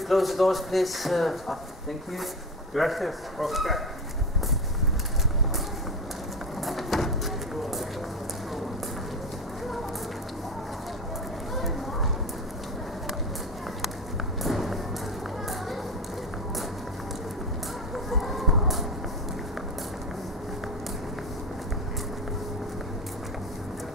close the doors, please? Uh, ah, thank you. Gracias. Oscar.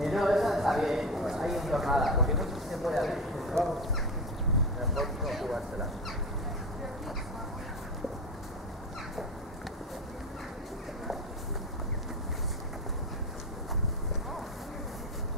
Eh, no, esa está bien. Ahí porque no se puede abrir.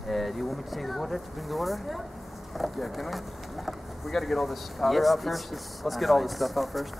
Uh, do you want me to take the water, to bring the water? Yeah, can we? We gotta get all this powder Yes, out it's- first. it's- Let's I get know, all this stuff out first.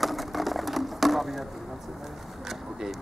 Probably have to rinse it later. Okay.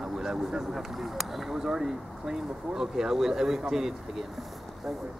I will, I will, I Doesn't have to be, I mean, it was already clean before. Okay, I will, I will clean it again. Thank you.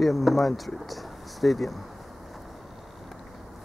You're welcome. To, Real Madrid Stadium.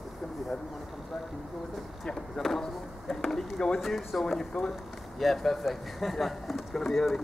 It's gonna be heavy when it comes back. Can you go with it? Yeah. Is that possible? Yeah. He can go with you, so when you fill it, yeah, perfect. yeah, it's gonna be heavy.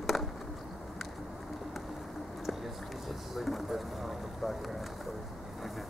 Yes, this is like my best Okay.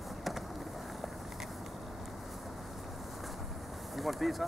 You want these, huh?